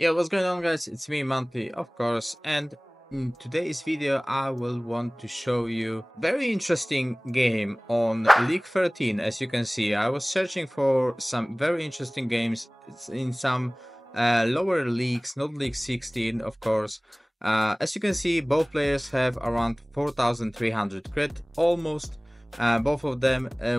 Yeah, what's going on guys? It's me, Manty, of course, and in today's video I will want to show you very interesting game on League 13. As you can see, I was searching for some very interesting games in some uh, lower leagues, not League 16, of course. Uh, as you can see, both players have around 4,300 crit, almost. Uh, both of them. Uh,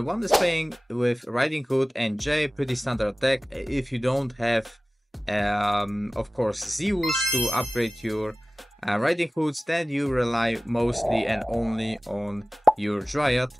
one is playing with Riding Hood and Jay, pretty standard deck. If you don't have um, of course Zeus to upgrade your uh, riding hoods then you rely mostly and only on your Dryad.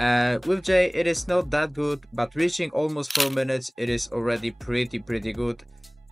Uh, with Jay it is not that good but reaching almost 4 minutes it is already pretty pretty good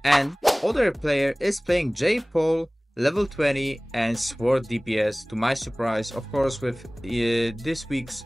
and other player is playing Jake Paul level 20 and sword DPS to my surprise of course with uh, this week's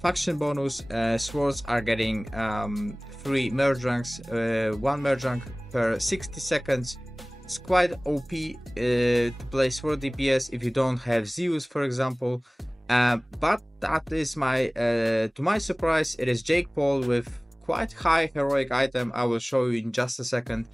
faction bonus uh, swords are getting um, free merge ranks uh, one merge rank per 60 seconds. It's quite OP uh, to play sword DPS if you don't have Zeus, for example. Uh, but that is my, uh, to my surprise, it is Jake Paul with quite high heroic item. I will show you in just a second.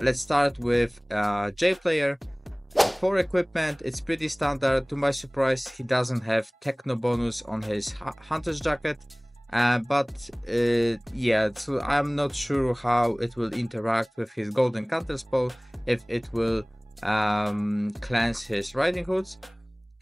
Let's start with uh, J player. For equipment, it's pretty standard. To my surprise, he doesn't have techno bonus on his hunter's jacket. Uh, but uh, yeah, so I'm not sure how it will interact with his golden counter spell, if it will um, cleanse his riding hoods.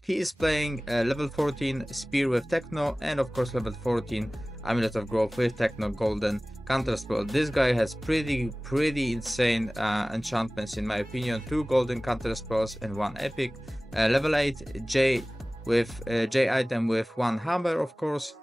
He is playing uh, level 14 spear with techno and of course level 14 amulet of growth with techno golden counter spell. This guy has pretty pretty insane uh, enchantments in my opinion. Two golden counter spells and one epic. Uh, level 8 Jay with uh, Jay item with one hammer of course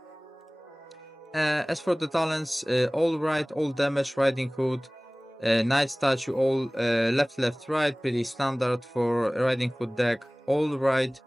uh, as for the talents, uh, all right, all damage, riding hood, uh, knight statue, all uh, left, left, right, pretty standard for riding hood deck. All right,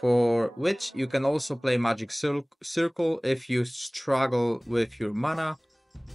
for which you can also play magic cir circle if you struggle with your mana.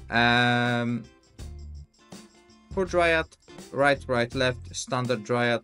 Um, for dryad, right, right, left, standard dryad,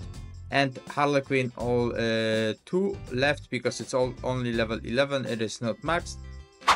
and Harlequin all uh, two left because it's all only level 11. It is not maxed.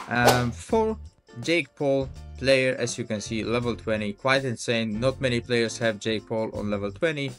Um, for Jake Paul player, as you can see, level 20, quite insane. Not many players have Jake Paul on level 20.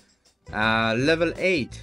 Uh, level 8,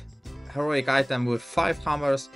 heroic item with 5 hammers.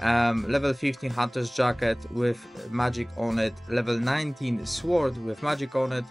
Um, level 15 hunter's jacket with magic on it. Level 19 sword with magic on it.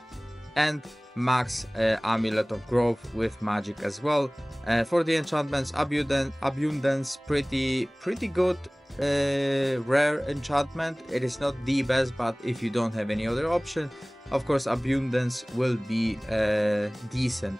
And max uh, amulet of growth with magic as well. Uh, for the enchantments, abundance, abundance pretty pretty good uh, rare enchantment. It is not the best, but if you don't have any other option, of course, abundance will be uh, decent.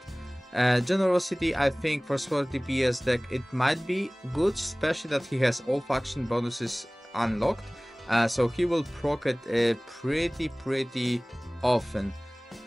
Uh, generosity, I think for Sword DPS deck, it might be good, especially that he has all faction bonuses unlocked. Uh, so he will proc it uh, pretty, pretty often.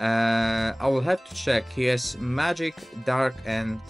Uh, I will have to check. He has magic, dark, and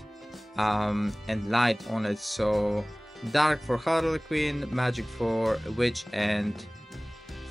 um, and light on it. So dark for Harlequin, magic for witch, and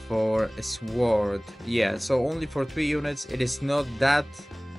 for a sword. Yeah, so only for three units. It is not that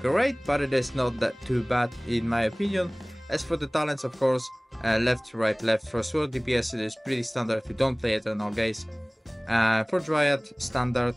great, but it is not that too bad in my opinion. As for the talents, of course, uh, left, right, left. For sword DPS, it is pretty standard if you don't play it on all guys. Uh, for Dryad, standard.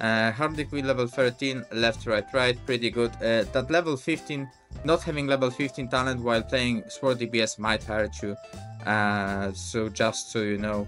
Uh, level 13, left, right, right, pretty good. Uh, that level 15, not having level 15 talent while playing Sword DPS might hurt you. Uh, so just so you know,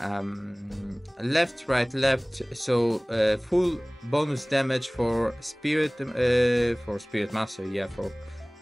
um, left, right, left. So uh, full bonus damage for Spirit, uh, for Spirit Master, yeah, for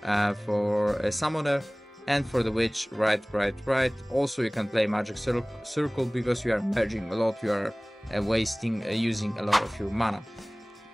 uh, for a Summoner. And for the Witch, right, right, right. Also, you can play Magic Circle because you are merging a lot. You are uh, wasting uh, using a lot of your mana.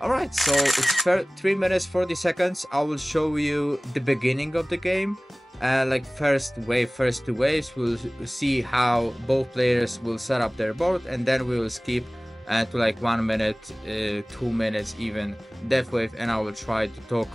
Alright, so it's 3 minutes 40 seconds. I will show you the beginning of the game. Uh, like first wave, first two waves, we'll see how both players will set up their board and then we will skip uh, to like 1 minute, uh, 2 minutes even death wave and I will try to talk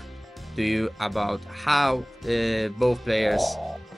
to you about how uh, both players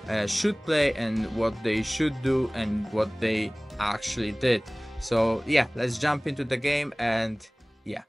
uh, should play and what they should do and what they actually did. So yeah, let's jump into the game and yeah.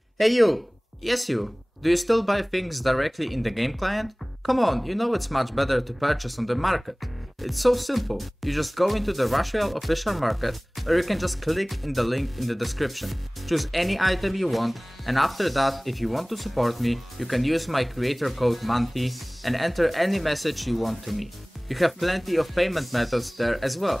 Hey you! Yes you! Do you still buy things directly in the game client? Come on, you know it's much better to purchase on the market. It's so simple. You just go into the Rush official market or you can just click in the link in the description. Choose any item you want and after that if you want to support me you can use my creator code MANTY and enter any message you want to me. You have plenty of payment methods there as well.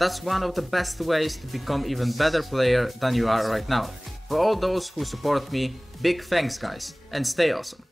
That's one of the best ways to become even better player than you are right now. For all those who support me, big thanks guys and stay awesome.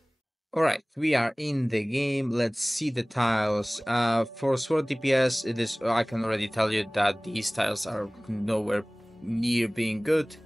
Alright, we are in the game, let's see the tiles. Uh, for Sword DPS, it is, I can already tell you that these tiles are nowhere near being good.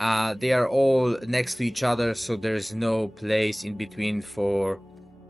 Uh, they are all next to each other, so there's no place in between for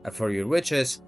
uh, for your witches.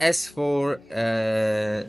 As for uh,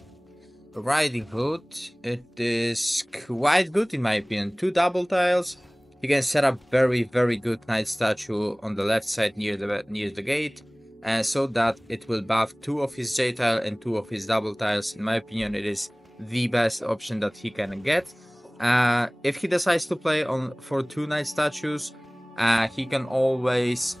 Riding Hood, it is quite good in my opinion. Two double tiles. You can set up very very good knight statue on the left side near the near the gate uh, so that it will buff two of his Jay tile and two of his double tiles. In my opinion, it is the best option that he can get. Uh, if he decides to play on for two knight statues, uh, he can always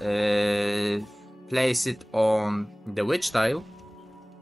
uh, place it on the witch tile,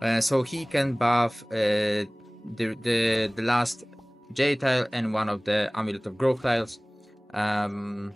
uh, so he can buff uh, the, the the last Jay tile and one of the amulet of growth tiles. Um,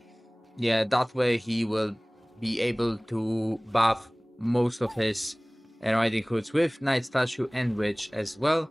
yeah, that way he will be able to buff most of his riding hoods with Knight Statue and Witch as well.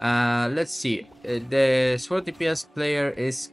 Uh, let's see, uh, the Sword DPS player is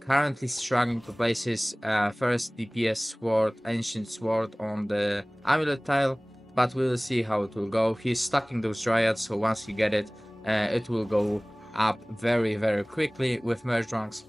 currently struggling to place his uh, first DPS sword, Ancient Sword on the Amulet tile, but we'll see how it will go. He's stacking those Dryads, so once he get it, uh, it will go up very, very quickly with Merge Ranks.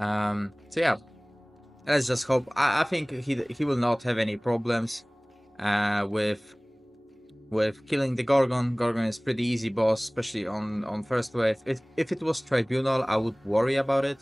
Um, so yeah, let's just hope. I, I think he, he will not have any problems uh, with with killing the Gorgon. Gorgon is pretty easy boss, especially on, on first wave. If, if it was Tribunal, I would worry about it.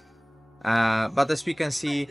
Uh, but as we can see,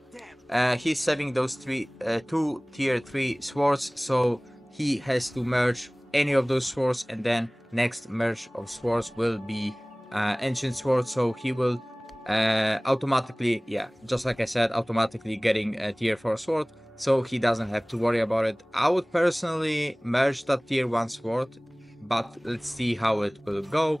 uh, he's saving those three, uh, two tier 3 swords, so he has to merge any of those swords, and then next merge of swords will be uh, Ancient Sword, so he will uh, automatically, yeah, just like I said, automatically getting a tier 4 sword so he doesn't have to worry about it. I would personally merge that tier 1 sword, but let's see how it will go.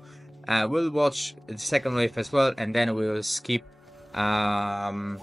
Uh, we'll watch the second wave as well, and then we'll skip. Um,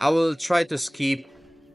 I will try to skip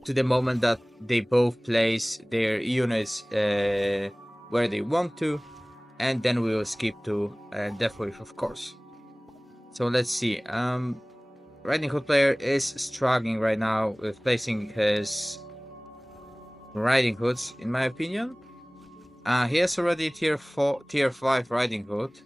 to the moment that they both place their units uh, where they want to, and then we will skip to uh, Death Wave, of course. So let's see. Um, Riding Hood player is struggling right now with placing his Riding Hoods, in my opinion. Uh, he has already tier 4, tier 5 Riding Hood.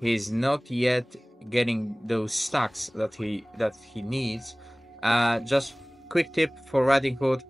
He's not yet getting those stacks that he that he needs. Uh, just quick tip for Riding Hood: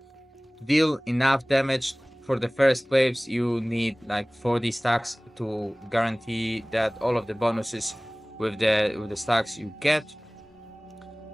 deal enough damage for the first waves. You need like 40 stacks to guarantee that all of the bonuses with the with the stacks you get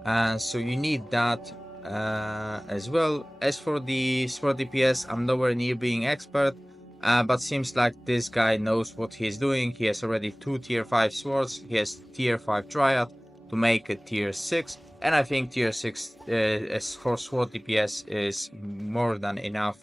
uh, so you need that uh, as well. As for the sword DPS, I'm nowhere near being expert, uh, but seems like this guy knows what he's doing. He has already two tier 5 swords, he has tier 5 dryad to make a tier 6, and I think tier 6 uh, for sword DPS is more than enough.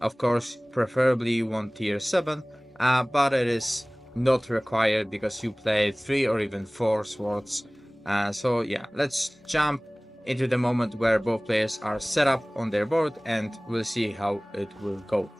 Of course, preferably you want tier 7, uh, but it is not required because you play 3 or even 4 swords uh, so yeah, let's jump into the moment where both players are set up on their board and we'll see how it will go.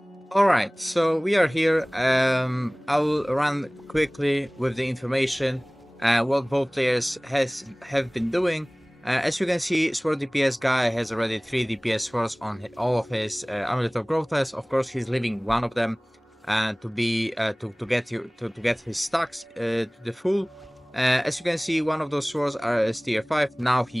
Alright, so we are here. Um, I will run quickly with the information uh, what both players has have been doing. Uh, as you can see, Sword DPS guy has already 3 DPS swords on all of his uh, Amulet of Growth tests. Of course, he's leaving one of them uh, to be uh, to, to get to, to get his stacks uh, to the full. Uh, as you can see, one of those swords are is tier 5. Now he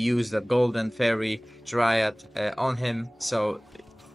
used the golden fairy dryad uh, on him, so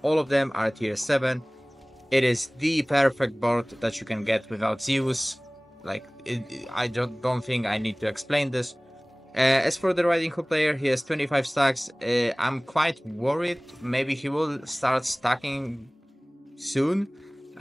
all of them are tier 7. It is the perfect board that you can get without Zeus. Like, it, I don't, don't think I need to explain this. Uh, as for the Riding Hood player, he has 25 stacks. Uh, I'm quite worried. Maybe he will start stacking soon.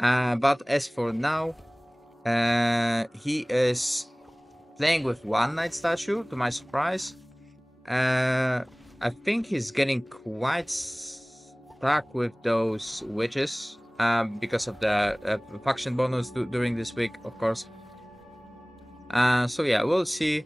Uh, but as for now, uh, he is playing with one knight statue, to my surprise. Uh, I think he's getting quite stuck with those witches um, because of the uh, faction bonus during this week, of course. Uh, so yeah, we'll see.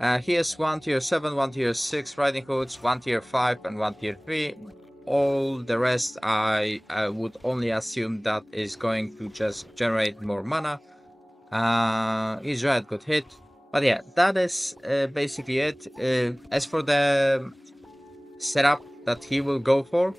Uh, here's one tier 7, one tier 6 riding hoods, one tier 5 and one tier 3. All the rest I, I would only assume that is going to just generate more mana. Uh, his red got hit. But yeah, that is uh, basically it. Uh, as for the setup that he will go for,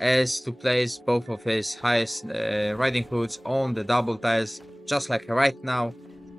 is to place both of his highest uh, riding hoods on the double tiles, just like right now.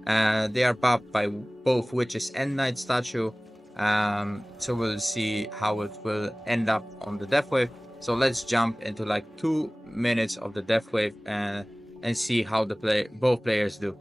Uh, they are buffed by both witches and knight statue. Um, so we'll see how it will end up on the death wave. So let's jump into like two minutes of the death wave and and see how the play both players do.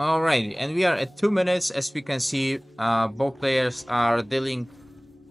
Alrighty, and we are at two minutes. As we can see, uh, both players are dealing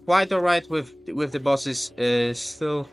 quite alright with with the bosses. Uh, still,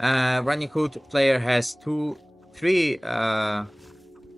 uh, Running Hood player has two, three. Uh,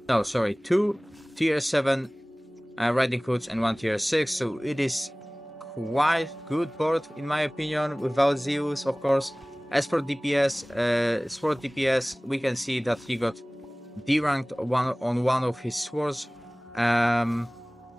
no, sorry, two tier 7 uh, Riding Hoods and one tier 6, so it is quite good board in my opinion, without Zeus of course. As for DPS, uh, sword DPS, we can see that he got D-ranked one, on one of his swords. Um,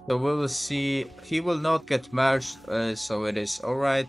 so we will see, he will not get merged, uh, so it is alright.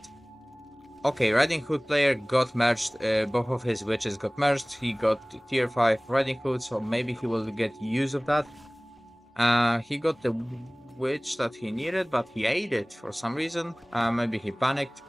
Okay, Riding Hood player got merged, uh, both of his witches got merged, he got tier 5 Riding Hood, so maybe he will get use of that. Uh, he got the witch that he needed, but he ate it for some reason, uh, maybe he panicked.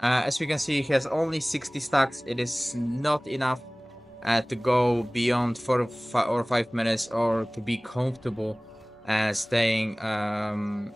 Uh, as we can see, he has only 60 stacks, it is not enough uh, to go beyond 4 or 5 minutes or to be comfortable uh, staying... Um...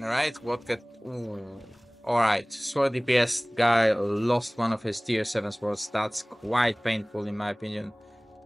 Alright, what get... Ooh. Alright, Sword DPS guy lost one of his tier 7 swords. That's quite painful in my opinion.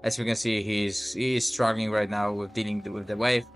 As we can see, he's he's struggling right now with dealing with the wave.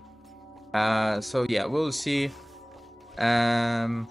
Uh, so yeah, we'll see. Um,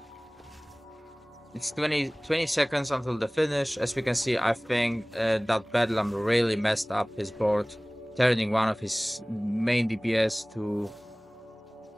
it's 20, 20 seconds until the finish. As we can see, I think uh, that Bedlam really messed up his board, turning one of his main DPS to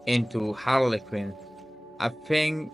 into Harlequin. I think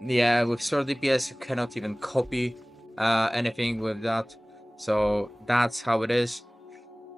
yeah, with Sword DPS you cannot even copy uh, anything with that. So that's how it is.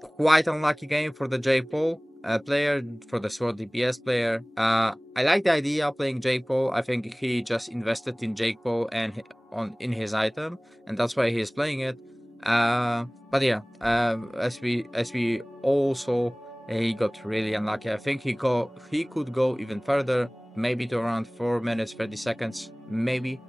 Quite unlucky game for the Jake Paul uh, player, for the Sword DPS player. Uh, I like the idea of playing Jake Paul. I think he just invested in Jake Paul and on in his item, and that's why he's playing it. Uh, but yeah, um, as we as we all saw, he got really unlucky. I think he go he could go even further maybe to around 4 minutes 30 seconds maybe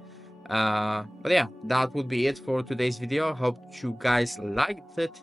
uh, but yeah that would be it for today's video hope you guys liked it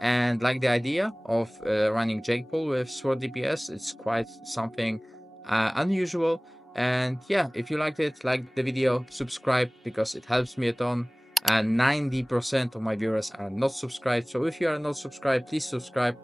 and like the idea of uh, running Jake Paul with sword DPS it's quite something uh, unusual. And yeah if you liked it like the video subscribe because it helps me a ton. And 90% of my viewers are not subscribed. So if you are not subscribed please subscribe.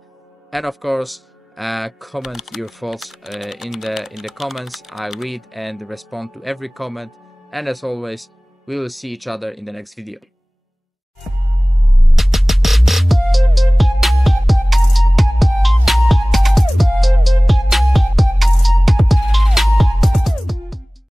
And of course uh, comment your thoughts uh, in the in the comments. I read and respond to every comment. And as always we will see each other in the next video